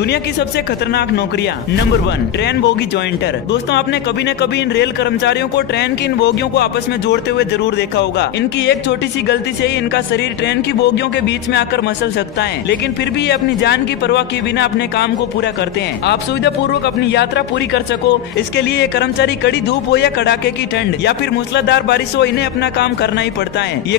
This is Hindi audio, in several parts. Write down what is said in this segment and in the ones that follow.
दुनिया की सबसे खतरनाक नौकरियाँ। Number one train bogie jointer दोस्तों, आपने कभी न कभी इन रेल कर्मचारियों को ट्रेन की इन बोगियों को आपस में जोड़ते हुए ज़रूर देखा होगा। इनकी एक छोटी सी गलती से ही इनका शरीर ट्रेन की बोगियों के बीच में आकर मसल सकता है। लेकिन फिर भी ये अपनी जान की परवाह किए बिना अपने काम को पूरा करते हैं। आप सुविधा पूर्वक अपनी यात्रा पूरी कर सको। इसके लिए ये कर्मचारी कड़ी धूप हो या कड़ाके की ठंड, या फिर मूसलाधार बारिश हो, इन्हें अपना काम करना ही पड़ता है। ये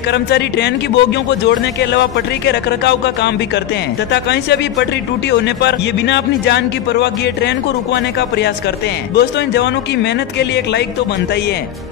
कर्मचारी ट्रेन की बोगियों को जोड़ने के अलावा पटरी के रखरखाव का काम भी करते हैं। तथा कहीं से भी पटरी टूटी होने पर ये बिना अपनी जान की परवाह किए ट्रेन को रुकवाने का प्रयास करते हैं। दोस्तों, इन जवानों की मेहनत के लिए एक लाइक तो बनता ही है।